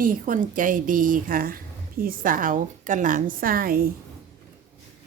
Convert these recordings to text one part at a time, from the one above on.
มีคนใจดีค่ะ พี่สาวกับหลานชาย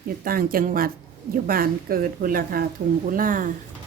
อยู่ต่างจังหวัดอยู่บ้านเกิดพุนราคาทุงกุล่า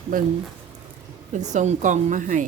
เบิงเพิ่นส่งกองมาให้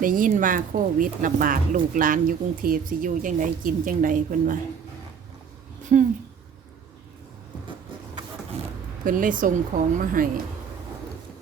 ได้ยินว่าโควิดระบาดลูกหลานอยู่กรุงเทพสิอยู่จังไดกินจังไดเพิ่นว่าเพิ่นเลยส่งของมาให้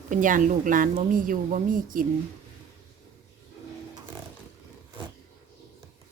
เพิ่นยานลูกหลานบ่มีอยู่บ่มีกิน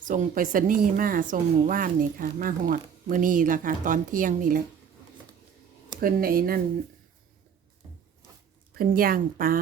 ส่งไปสนีมาส่งหมู่บ้านนี่ค่ะ มาหอดมือนี้ล่ะค่ะ ตอนเที่ยงนี่แหละ เพิ่นไอ้นั่น เพิ่นย่างปลา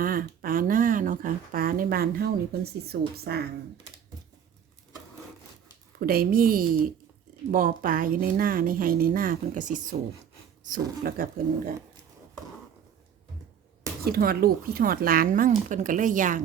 ปลาหน้าเนาะค่ะปลาในบ้านเฮานี่เพิ่นสิสูบสร้างผู้ใดมีบ่อปลาอยู่ในหน้าในไห้ในหน้าเพิ่นก็สิสูบสูบแล้วก็เพิ่นก็คิดฮอดลูกคิดฮอดหลานมั่งเพิ่นก็เลยย่าง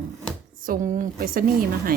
ส่งไปสนีมาให้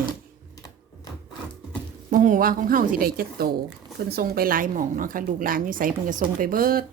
โมโหว่าของเฮาสิได้จักโตเพิ่นส่งไปหลายหม่องเนาะค่ะลูกหลานอยู่ไสเพิ่นก็ส่งไปเบิด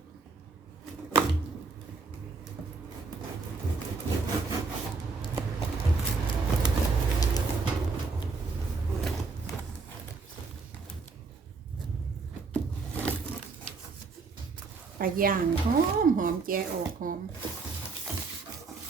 ปลาย่างหอมหอมแจออกหอม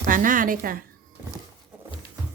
ปลาหน้าเลยค่ะ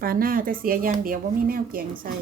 ปลาหน้าจะเสียอย่างเดียวว่ามีแนวแกงใส่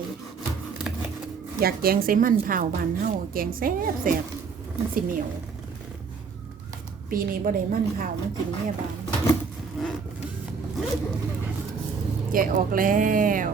อยากแกงใส่มันเผาบานเฮาแกงแซ่บแซ่บมันสิเหนียว ปีนี้บ่ได้มันเผามากินแม่บานแกะออกแล้ว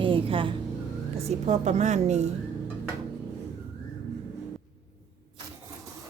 นี่ค่ะกระสิพ่อประมาณนี้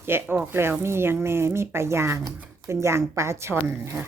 แกะออกแล้วมีอย่างแน่มีปลายาง เป็นยางปลาช่อนค่ะ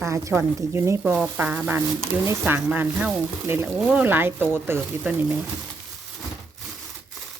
ปลาช่อนที่อยู่ในบ่อปลาบานอยู่ในสางบานเท่าเลยละโอ้หลายโตเติบอยู่ตัวนี้ไหม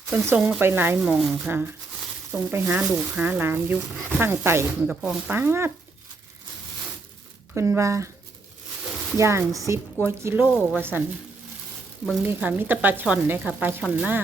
เพิ่นส่งไปหลายหมองค่ะส่งไปหาลูกหาหลานยุคทั้งไต่เพิ่นกระพองปาดเพิ่นว่าย่างสิบกว่ากิโลว่าสันเบิ่งนี่ค่ะมีแต่ปลาช่อนเลยค่ะปลาช่อนหน้า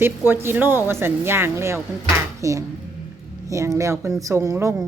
สิบกว่ากิโลว่าสัญญางแล้วเพิ่นตากแหงแหงแล้วเพิ่นทรงลง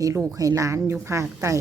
ให้ลูกให้หลานอยู่ภาคใต้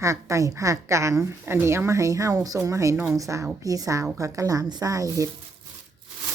ภาคใต้ภาคกลาง อันนี้เอามาให้เฮาส่งมาให้น้องสาว พี่สาวค่ะก็หลานชายเฮ็ด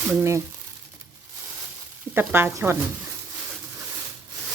มึงเนี่ยตะปลาช่อน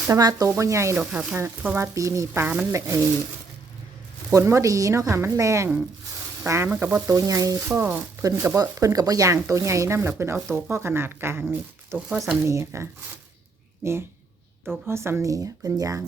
แต่ว่าโตบ่ใหญ่ดอกค่ะ เพราะว่าปีนี้ปลามันแหละไอ้ฝนบ่ดีเนาะค่ะ มันแรงปลามันกับบ่ตัวใหญ่พ่อเพิ่นกับบ่เพิ่นกับบ่ยางโตใหญ่นำหละเพิ่นเอาโตพ่อขนาดกลางนี่โตพ่อสำเนียค่ะ เนี่ย ตัวพ่อสำนีเพิ่นยาง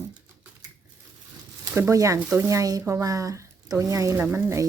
เพิ่นบ่ยางตัวใหญ่เพราะว่าตัวใหญ่ละมันไอ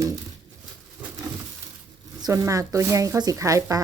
ส่วนมากตัวใหญ่เขาสิขายปลา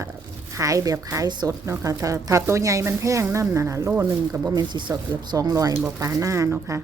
ขายแบบขายสดเนาะค่ะถ้าถ้าตัวใหญ่มันแพงน้ำน่ะนะโลหนึ่งกับบ่แม่นสิสดเกือบสองร้อยบ่ปลาหน้าเนาะค่ะ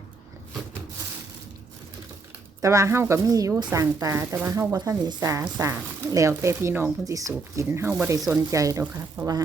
แต่ว่าเฮาก็มีอยู่สั่งปลาแต่ว่าเฮาบ่ทันได้สาสากแล้วแต่พี่น้องเพิ่นสิสูบกินเฮาบ่ได้สนใจดอกค่ะ เพราะว่า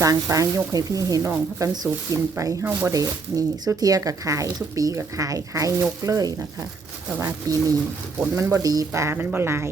สั่งปลายกให้พี่ให้น้องพากันสูบกินไปเฮ้าบ่ได้นี่ สุเทียก็ขาย สุปีก็ขายขายยกเลยนะคะ แต่ว่าปีนี้ฝนมันบ่ดีปลามันบ่หลาย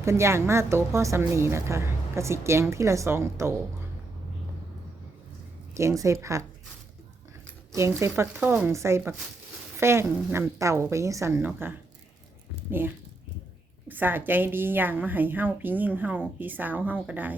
เพิ่นย่างมาโตพ่อสำนีนะคะก็สิแกงที่ละสองโตแกงใส่ผักแกงใส่ฟักทองใส่บักแป้งนำเต่าไปยังสันเนาะค่ะเนี่ยสาใจดีอย่างมาให้เฮาพี่ยิ่งเฮาพี่สาวเฮาก็ได้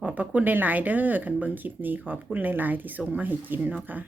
ขอบพระคุณหลาย ๆ เด้อขันเบิงคลิปนี้ขอบคุณหลาย ๆ ที่ส่งมาให้กินเนาะค่ะ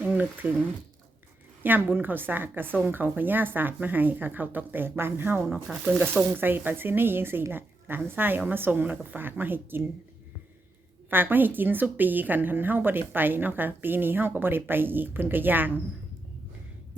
ยังนึกถึงย่ามบุญเขาสากกระทรงเขาพญาศาสตร์มาให้ค่ะ เขาตอกแตกบานเฮาเนาะค่ะเพิ่นกระทรงใส่ปัสซินี่ยังสี่แหละหลานไส้เอามาส่งแล้วก็ฝากมาให้กิน ฝากมาให้กินสุปีคันคันเฮาบ่ได้ไปเนาะค่ะ ปีนี้เฮาก็บ่ได้ไปอีกเพิ่นก็ย่าง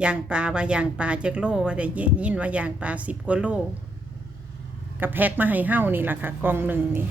ย่างปลาว่าย่างปลาจักโลว่าได้ยินว่าย่างปลาสิบกว่าโลกับแพ็กมาให้เฮานี่แหละค่ะกล่องหนึ่งนี่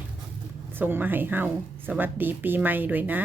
ส่งมาให้เฮาสวัสดีปีใหม่ด้วยนะ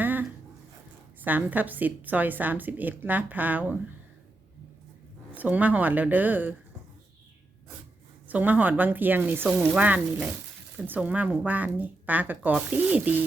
สามทับสิบซอยสามสิบเอ็ดลาดพร้าวส่งมาหอดแล้วเด้อส่งมาหอดบางเทียงนี่ส่งหมู่บ้านนี่แหละเป็นส่งมาหมู่บ้านนี่ปลากระกอบดีดี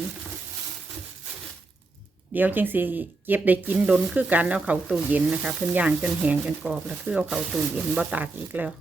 เดี๋ยวจังสิเก็บได้กินดนคือกันเอาเขาตู้เย็นนะคะเพิ่นย่างจนแห้งจนกรอบแล้วคือเอาเขาตู้เย็นบ่ตากอีกแล้ว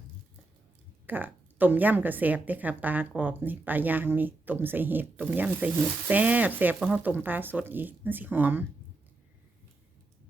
ก็ ต้มยำกระแสบเด้ค่ะปลากรอบนี่ปลาย่างนี่ต้มใส่เห็ดต้มยำใส่เห็ดแซ่บแซ่บเพราะเขาต้มปลาสดอีกมันสิหอม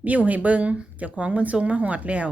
บิ้วให้เบิงเจ้าของมันทรงมาหอดแล้ว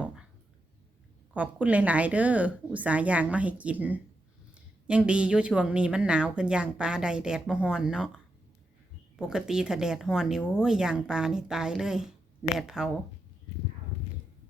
ขอบคุณหลาย ๆ เด้ออุตส่าห์ย่างมาให้กิน ยังดีอยู่ช่วงนี้มันหนาวเพิ่นย่างปลาใดแดดบ่ฮ้อนเนาะปกติถ้าแดดฮอนนี่โอ้ยย่างปลานี่ตายเลย แดดเผา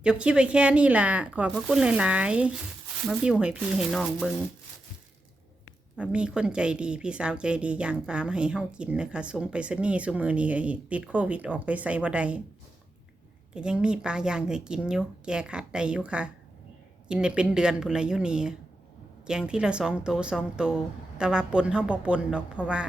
จบคลิปไปแค่นี้ล่ะ ขอบพระคุณหลาย ๆ มาวิวให้พี่ให้น้องเบิงว่ามีคนใจดี พี่สาวใจดีย่างปลามาให้เฮากินนะคะส่งไปสนีย์ซุมือนี่ติดโควิดออกไปใส่บ่ได้ก็ยังมีปลาย่างให้กินอยู่แก้คัดได้อยู่ค่ะ กินได้เป็นเดือนพุ่นละอยู่นี่แกงที่ละสองโตสองโต แต่ว่าปนเฮาบ่ปนดอก เพราะว่า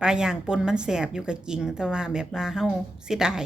ปลาย่างปนมันแสบอยู่กับจริง แต่ว่าแบบว่าเฮาเสิดาย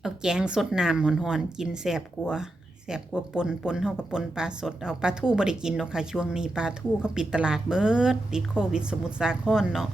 เอาแกงสดน้ำหอนๆกินแสบกลัวา แสบกลัวาปนปนเท่ากับปนปลาสดเอาปลาทู่บริกินเนาะค่ะ ช่วงนี้ปลาทู่เขาปิดตลาดเบิด ติดโควิดสมุทรสาครเนาะ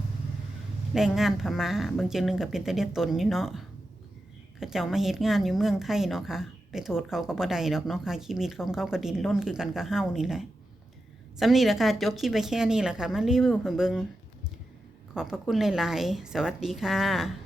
แรงงานพม่าบางเจอหนึ่งก็เป็นตะเลียตนอยู่เนาะเขาเจ้ามาเฮ็ดงานอยู่เมืองไทยเนาะค่ะ ไปโทษเขาก็บ่ได้ดอกเนาะค่ะชีวิตของเขาก็ดินร่นคือกันกับเฮานี่แหละสำนี้แหละค่ะจบคลิปไปแค่นี้แหละค่ะ มารีวิวให้เบิงขอบพระคุณหลาย ๆ สวัสดีค่ะ